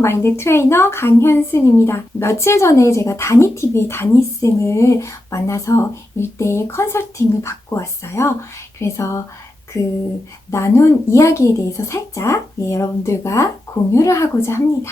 마인드 트레이너 강현순입니다. 며칠 전에 제가 다니TV의 다니쌤을 만나서 일대일 컨설팅을 받고 왔어요. 그래서 그 나눈 이야기에 대해서 살짝 예, 여러분들과 공유를 하고자 합니다.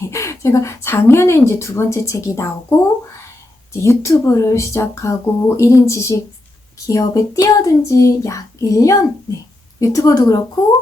네, 제가 작년에 이제 두 번째 책이 나오고 유튜브를 시작하고 1인 지식 기업에 뛰어든 지 약 1년, 네. 유튜버도 그렇고,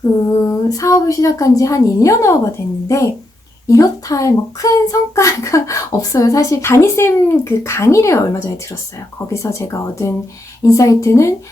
그 사업을 시작한 지 한 1년여가 됐는데, 이렇다 할 뭐 큰 성과가 없어요. 사실 다니쌤 그 강의를 얼마 전에 들었어요. 거기서 제가 얻은 인사이트는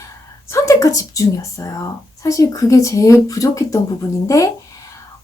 선택과 집중이었어요. 사실 그게 제일 부족했던 부분인데,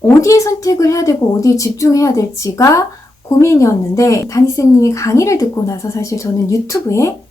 어디에 선택을 해야 되고 어디에 집중해야 될지가 고민이었는데, 다니쌤님이 강의를 듣고 나서 사실 저는 유튜브에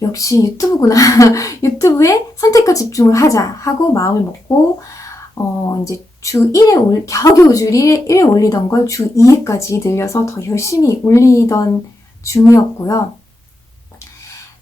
역시 유튜브구나. 유튜브에 선택과 집중을 하자 하고 마음을 먹고, 어, 이제 주 1회 올, 겨우겨우 주 1회, 1회 올리던 걸 주 2회까지 늘려서 더 열심히 올리던 중이었고요.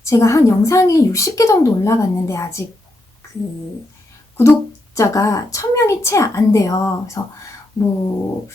제가 한 영상이 60개 정도 올라갔는데 아직 그 구독자가 1000명이 채 안 돼요. 그래서 뭐,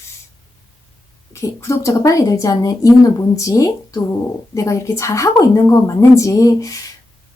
이렇게 구독자가 빨리 늘지 않는 이유는 뭔지, 또 내가 이렇게 잘 하고 있는 건 맞는지,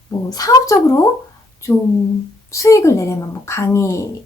뭐 사업적으로 좀 수익을 내려면 뭐 강의,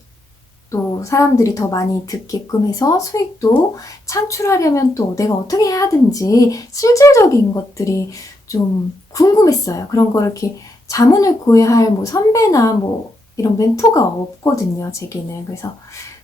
또 사람들이 더 많이 듣게끔 해서 수익도 창출하려면 또 내가 어떻게 해야 되는지 실질적인 것들이 좀 궁금했어요. 그런 걸 이렇게 자문을 구해야 할뭐 선배나 뭐 이런 멘토가 없거든요, 제게는. 그래서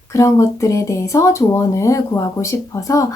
그런 것들에 대해서 조언을 구하고 싶어서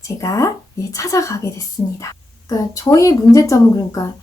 제가 예, 찾아가게 됐습니다. 그러니까 저의 문제점은 그러니까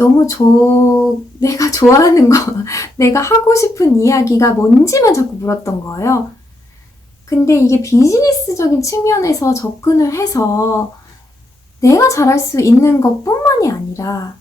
너무 저 내가 좋아하는 거, 내가 하고 싶은 이야기가 뭔지만 자꾸 물었던 거예요. 근데 이게 비즈니스적인 측면에서 접근을 해서 내가 잘할 수 있는 것 뿐만이 아니라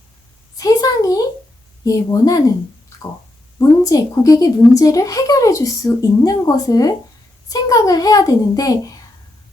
세상이 얘 원하는 거, 문제, 고객의 문제를 해결해 줄 수 있는 것을 생각을 해야 되는데,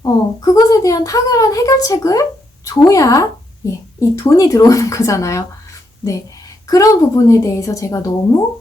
어, 그것에 대한 타결한 해결책을 줘야, 예, 이 돈이 들어오는 거잖아요. 네. 그런 부분에 대해서 제가 너무,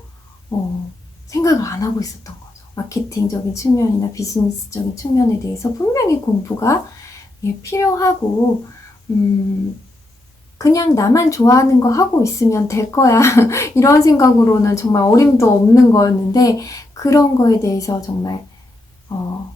어, 생각을 안 하고 있었던 거죠. 마케팅적인 측면이나 비즈니스적인 측면에 대해서 분명히 공부가 예, 필요하고, 음, 그냥 나만 좋아하는 거 하고 있으면 될 거야. 이런 생각으로는 정말 어림도 없는 거였는데, 그런 거에 대해서 정말, 어,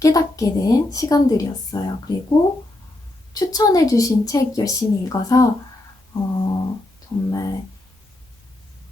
깨닫게 된 시간들이었어요. 그리고 추천해주신 책 열심히 읽어서, 어, 정말,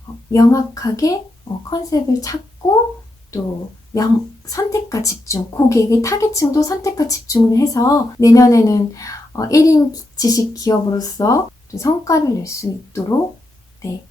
어, 명확하게 어, 컨셉을 찾고, 또, 명, 선택과 집중, 고객의 타겟층도 선택과 집중을 해서 내년에는 어, 1인 지식 기업으로서 좀 성과를 낼 수 있도록 네,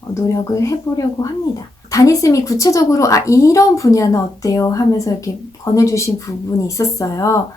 어, 노력을 해보려고 합니다. 다니쌤이 구체적으로 아 이런 분야는 어때요 하면서 이렇게 권해주신 부분이 있었어요.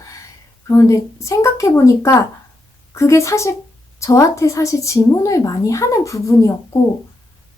그런데 생각해보니까 그게 사실 저한테 사실 질문을 많이 하는 부분이었고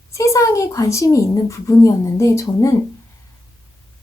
세상에 관심이 있는 부분이었는데 저는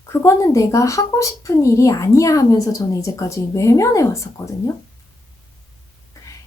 그거는 내가 하고 싶은 일이 아니야 하면서 저는 이제까지 외면해 왔었거든요.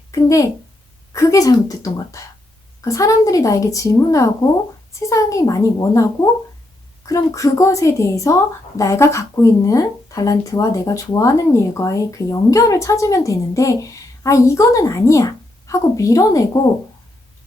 근데 그게 잘못됐던 것 같아요. 그러니까 사람들이 나에게 질문하고 세상이 많이 원하고 그럼 그것에 대해서 내가 갖고 있는 달란트와 내가 좋아하는 일과의 그 연결을 찾으면 되는데 아 이거는 아니야 하고 밀어내고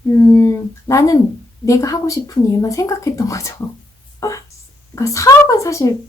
음 나는 내가 하고 싶은 일만 생각했던 거죠. 그러니까 사업은 사실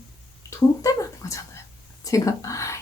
돈 때문에 하는 거잖아요. 제가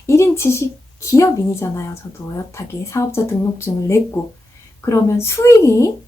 1인 지식 기업인이잖아요. 저도 어엿하게 사업자 등록증을 냈고 그러면 수익이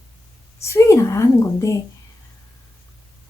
수익이 나야 하는 건데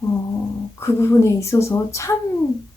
어, 그 부분에 있어서 참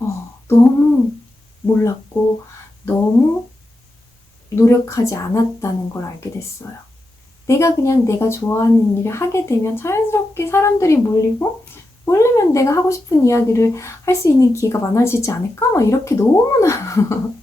어, 너무 몰랐고 너무 노력하지 않았다는 걸 알게 됐어요. 내가 그냥 내가 좋아하는 일을 하게 되면 자연스럽게 사람들이 몰리고 몰리면 내가 하고 싶은 이야기를 할 수 있는 기회가 많아지지 않을까? 막 이렇게 너무나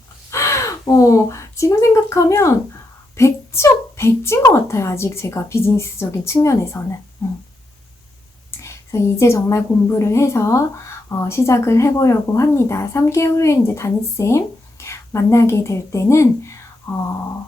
어, 지금 생각하면 백지업 백진 것 같아요. 아직 제가 비즈니스적인 측면에서는. 음. 그래서 이제 정말 공부를 해서 어, 시작을 해보려고 합니다. 3개월 후에 이제 다니쌤 만나게 될 때는 어,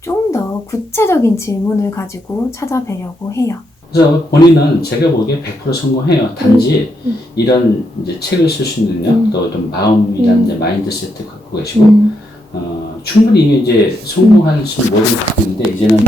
좀 더 구체적인 질문을 가지고 찾아뵈려고 해요. 그래서 본인은 제가 보기에 100% 성공해요. 단지 음. 이런 이제 책을 쓸 수 있는 능력, 음. 또 어떤 마음이라는 음. 이제 마인드세트 갖고 계시고, 음. 어, 충분히 이제 성공할 수 있는 모든 갖고 있는데, 이제는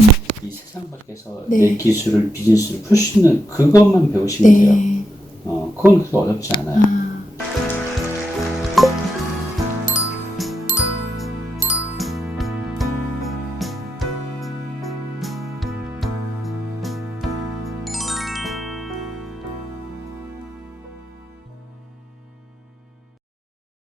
이 세상 밖에서 네. 내 기술을, 비즈니스를 풀 수 있는 그것만 배우시면 돼요. 네. 어, 그건 그렇게 어렵지 않아요. 아,